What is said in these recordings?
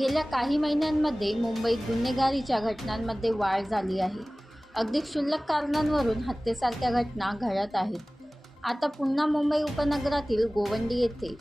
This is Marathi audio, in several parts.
गेल्या काही महिन्यांमध्ये मुंबईत गुन्हेगारीच्या घटनांमध्ये वाढ झाली आहे. अगदी क्षुल्लक कारणांवरून हत्येसारख्या घटना घडत आहेत. आता पुन्हा मुंबई उपनगरातील गोवंडी येथे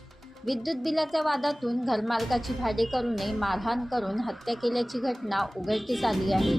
विद्युत बिलाच्या वादातून घरमालकाची भाडेकरूने मारहाण करून हत्या केल्याची घटना उघडकीस आली आहे.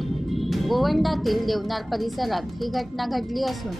गोवंडातील देवनार परिसरात ही घटना घडली असून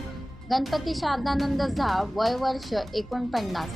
गणपती शारदानंद झा वय वर्ष एकोणपन्नास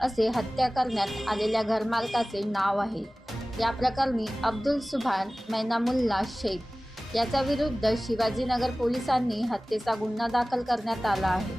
असे हत्या करण्यात आलेल्या घरमालकाचे नाव आहे. या प्रकरणी अब्दुल सुभान मैनामुल्ला शेख याच्या विरुद्ध शिवाजीनगर पोलिसांनी हत्येचा गुन्हा दाखल करण्यात आला आहे.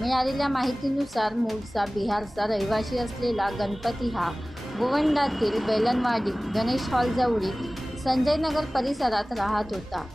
मिळालेल्या माहितीनुसार मूळचा बिहारचा रहिवासी असलेला गणपती हा गोवंडातील बेलनवाडी गणेश हॉलजवळील संजयनगर परिसरात राहत होता.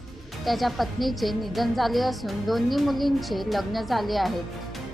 त्याच्या पत्नीचे निधन झाले असून दोन्ही मुलींचे लग्न झाले आहेत.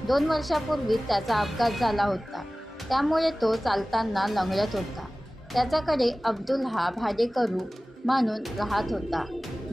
दोन वर्षापूर्वी त्याचा अपघात झाला होता. त्यामुळे तो चालताना लंगडत होता. त्याच्याकडे अब्दुल हा भाडेकरू म्हणून राहत होता.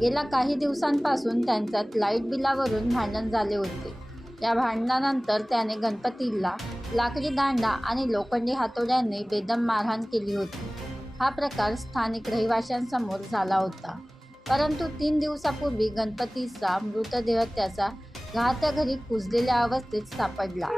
गेल्या काही दिवसांपासून त्यांच्यात लाइट बिलावरून भांडण झाले होते. या भांडणानंतर त्याने गणपतीला लाकडी दांडा आणि लोखंडी हातोड्याने बेदम मारहाण केली होती. हा प्रकार स्थानिक रहिवाशांसमोर झाला होता. परंतु तीन दिवसापूर्वी गणपतीचा मृतदेह त्याचा राहत्या घरी कुजलेल्या अवस्थेत सापडला.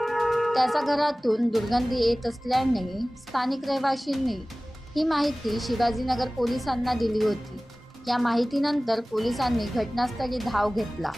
त्याच्या घरातून दुर्गंधी येत असल्याने स्थानिक रहिवाशींनी ही माहिती शिवाजीनगर पोलिसांना दिली होती. या माहितीनंतर पोलिसांनी घटनास्थळी धाव घेतला.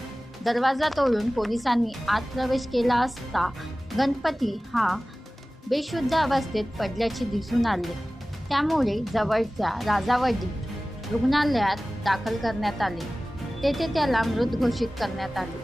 दरवाजा तोडून पोलिसांनी आत प्रवेश केला असता गणपती हा बेशुद्ध अवस्थेत पडल्याचे दिसून आले. त्यामुळे जवळच्या राजावडी रुग्णालयात दाखल करण्यात आले. तेथे त्याला मृत घोषित करण्यात आले.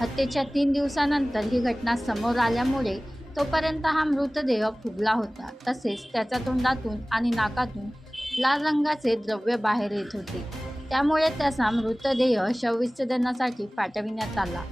हत्येच्या तीन दिवसानंतर ही घटना समोर आल्यामुळे तोपर्यंत हा मृतदेह फुगला होता. तसेच त्याच्या तोंडातून आणि नाकातून लाल रंगाचे द्रव्य बाहेर येत होते. त्यामुळे त्याचा मृतदेह शवविच्छेदनासाठी पाठविण्यात आला.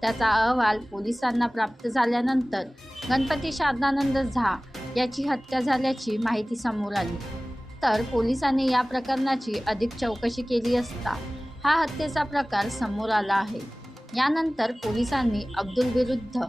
त्याचा अहवाल पोलिसांना प्राप्त झाल्यानंतर गणपती शारदानंद झा याची हत्या झाल्याची माहिती समोर आली. तर पोलिसांनी या प्रकरणाची अधिक चौकशी केली असता हा हत्येचा प्रकार समोर आला आहे. यानंतर पोलिसांनी अब्दुल विरुद्ध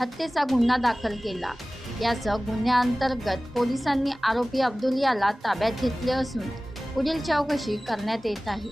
हत्येचा गुन्हा दाखल केला. याचं गुन्ह्याअंतर्गत पोलिसांनी आरोपी अब्दुल याला ताब्यात घेतले असून पुढील चौकशी करण्यात येत आहे.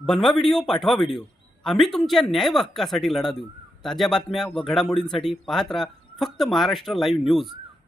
बनवा व्हिडिओ पाठवा व्हिडिओ. आम्ही तुमच्या न्याय हक्कासाठी लढा देऊ. ताज्या बातम्या व घडामोडींसाठी पाहत राहा फक्त महाराष्ट्र लाईव्ह न्यूज.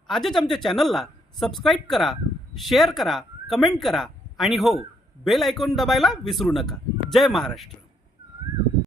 आजच आमच्या चॅनलला सबस्क्राईब करा शेअर करा कमेंट करा आणि हो बेल आयकॉन दबायला विसरू नका. जय महाराष्ट्र.